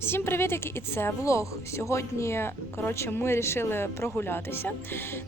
Всім привітики, і це влог. Сьогодні, коротше, ми вирішили прогулятися.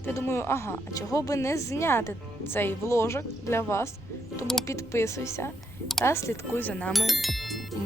Я думаю, ага, а чого би не зняти цей вложик для вас? Тому підписуйся та слідкуй за нами.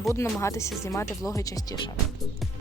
Буду намагатися знімати влоги частіше.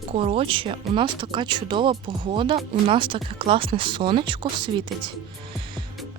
Коротше, у нас така чудова погода, у нас таке класне сонечко світить.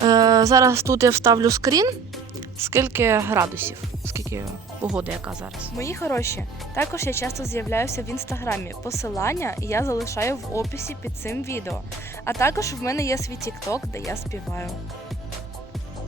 Е, зараз тут я вставлю скрін, скільки градусів, скільки погода яка зараз. Мої хороші, також я часто з'являюся в інстаграмі. Посилання я залишаю в описі під цим відео. А також в мене є свій тікток, де я співаю.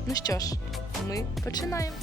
Ну що ж, ми починаємо.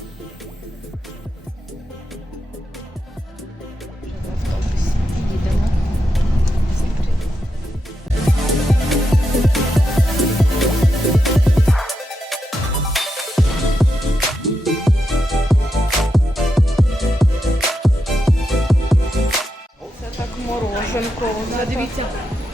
Ну, Дивіться,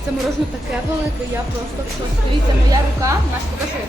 це мороженое таке велике, я просто в шоці. Дивіться, моя рука, наш покажи.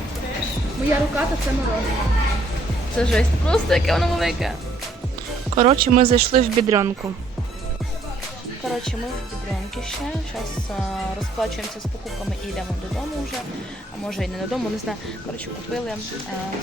Моя рука то це мороженое. Це жесть, просто яке воно велике. Коротше, ми зайшли в бідрянку. Коротше, ми в бідрянки ще. Зараз розплачуємося з покупками і йдемо додому вже. А може і не додому, не знаю. Коротше, купили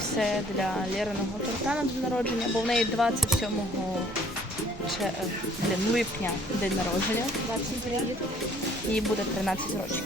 все для Лєриного торта на день народження, бо в неї 27 ще, блин, липня день народження. 29. і буде 13 років.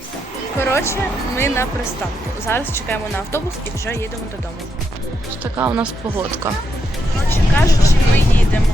Все. Коротше, ми на пристанку. Зараз чекаємо на автобус і вже їдемо додому. Ось така у нас погодка. Коротше кажучи, ми їдемо.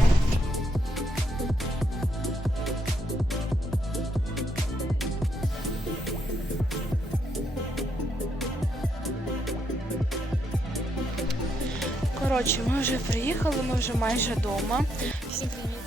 Коротше, ми вже приїхали, ми вже майже вдома. Всім привіт.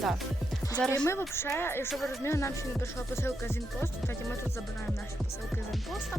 Так. Зараз І ми взагалі, якщо ви розуміли, нам ще не прийшла посилка з інпосту. Кстати, ми тут забираємо наші посилки з інпоста.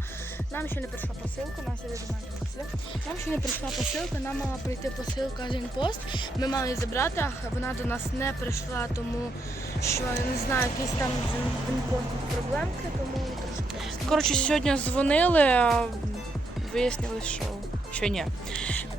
Нам ще не прийшла посилка, наші документи пішли. Нам ще не прийшла посилка, нам мала прийти посилка з інпост. Ми мали її забрати, а вона до нас не прийшла, тому що я не знаю, якісь там з інпостом проблемки, тому трошки. Коротше, сьогодні дзвонили, а вияснили, що, що ні.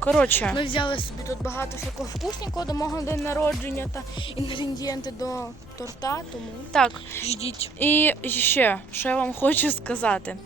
Коротше, Ми взяли собі тут багато всякого вкусненького до мого день народження та інгредієнти до торта, тому так. ждіть. І ще, що я вам хочу сказати.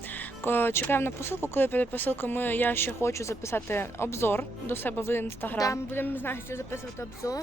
Чекаємо на посилку, коли прийде посилка, ми, я ще хочу записати обзор до себе в Да, інстаграм. ми будемо знаю, що записувати обзор.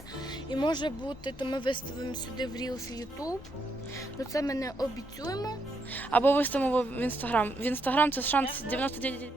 І може бути, то ми виставимо сюди в Reels YouTube. Ну це ми не обіцюємо. Або виставимо в інстаграм. В інстаграм це шанс 99.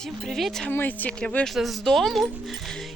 Всім привіт! Ми тільки вийшли з дому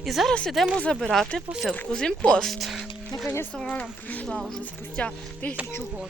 і зараз йдемо забирати посилку з імпост. Наконець-то вона нам прийшла вже спустя тисячу років.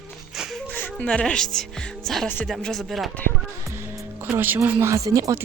Нарешті. Зараз йдемо вже забирати. Коротше, ми в магазині от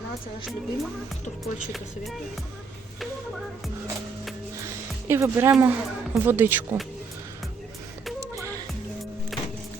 вона, це наш любима. Хто в Польщі, то советую. І виберемо водичку.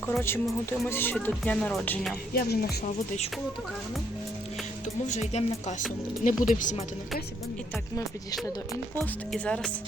Коротше, ми готуємося ще до дня народження. Я вже знайшла водичку, отака вона. Тому вже йдемо на касу. Не будемо знімати на касі, бо І так, ми підійшли до інпост і зараз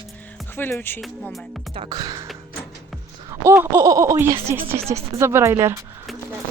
хвилюючий момент. Так. О, о, о, о, єс, єс, єс, єс. Забирай, Лер.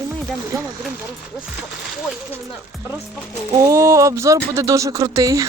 І ми йдемо додому, будемо зараз розпаковувати. Ой, це вона розпаковує. О, обзор буде дуже крутий.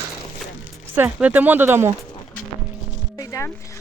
Все, летимо додому.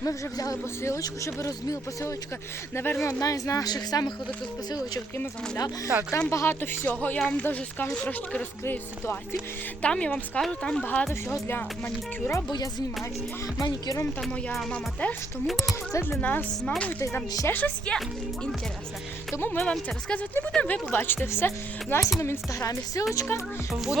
Ми вже взяли посилочку, щоб ви розуміли, посилочка, напевно, одна із наших самих великих посилочок, які ми замовляли. Так. Там багато всього. Я вам даже скажу, трошки розкрию ситуацію. Там я вам скажу, там багато всього для манікюра, бо я займаюся манікюром, та моя мама теж. Тому це для нас з мамою, та й там ще щось є інтересне. Тому ми вам це розказувати не будемо. Ви побачите все в нашому інстаграмі. Силочка буде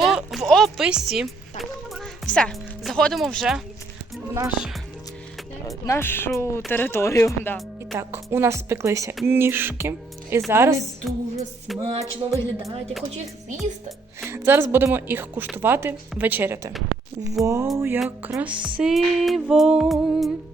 В, в описі. так. Все, заходимо вже в наш, нашу територію. Да. І так, у нас спеклися ніжки. І зараз, Вони дуже смачно виглядають. Я хочу їх з'їсти. зараз будемо їх куштувати, вечеряти. Вау, як красиво!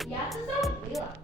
Я це зробила.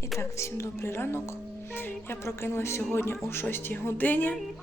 І так, всім добрий ранок. Я прокинулася сьогодні о 6 годині.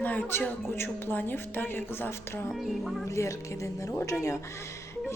Маю цілу кучу планів, так як завтра у Лєрки день народження,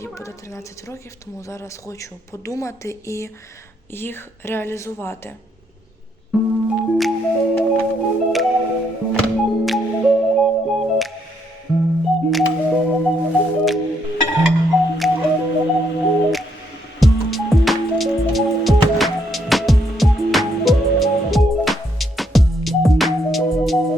їй буде 13 років, тому зараз хочу подумати і їх реалізувати.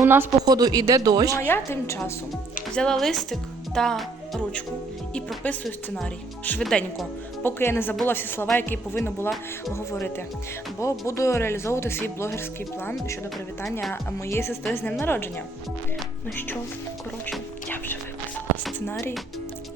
Нас, походу, іде дощ. Ну а я тим часом взяла листик та ручку і прописую сценарій швиденько, поки я не забула всі слова, які повинна була говорити. Бо буду реалізовувати свій блогерський план щодо привітання моєї сестри з днем народження. Ну що, коротше, я вже виписала сценарій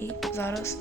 і зараз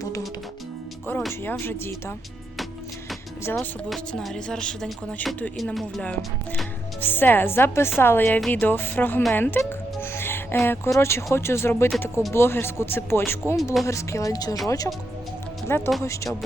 буду готувати. Коротше, я вже діта. Взяла з собою сценарій. Зараз швиденько начитую і намовляю. Все, записала я відеофрагментик. Е, Коротше, хочу зробити таку блогерську цепочку, блогерський ланцюжочок для того, щоб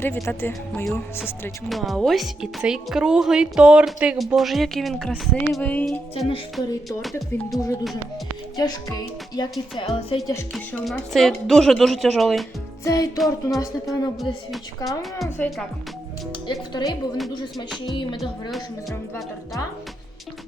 привітати мою сестричку. Ну а ось і цей круглий тортик. Боже, який він красивий. Це наш вторий тортик, він дуже-дуже тяжкий, як і цей, але цей тяжкіше у нас. Це дуже-дуже тяжелий. Цей торт у нас, напевно, буде свічками, а цей так. Як вторий, бо вони дуже смачні, і ми договорили, що ми зробимо два торта.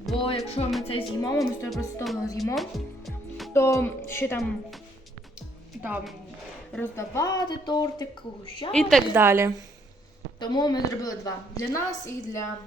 Бо якщо ми цей з'їмо, ми 100% того з'їмо, то ще там, там роздавати тортик, угощати. І так далі. Тому ми зробили два для нас і для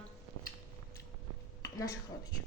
наших родичів.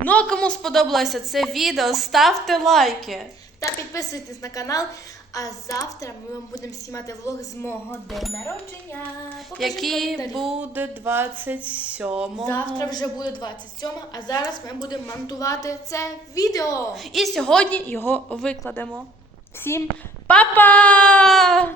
Ну а кому сподобалося це відео, ставте лайки. Та підписуйтесь на канал. А завтра ми вам будемо знімати влог з мого дня народження. Покажіть Який коментарі. буде 27 Завтра вже буде 27, а зараз ми будемо монтувати це відео. І сьогодні його викладемо. Всім па-па!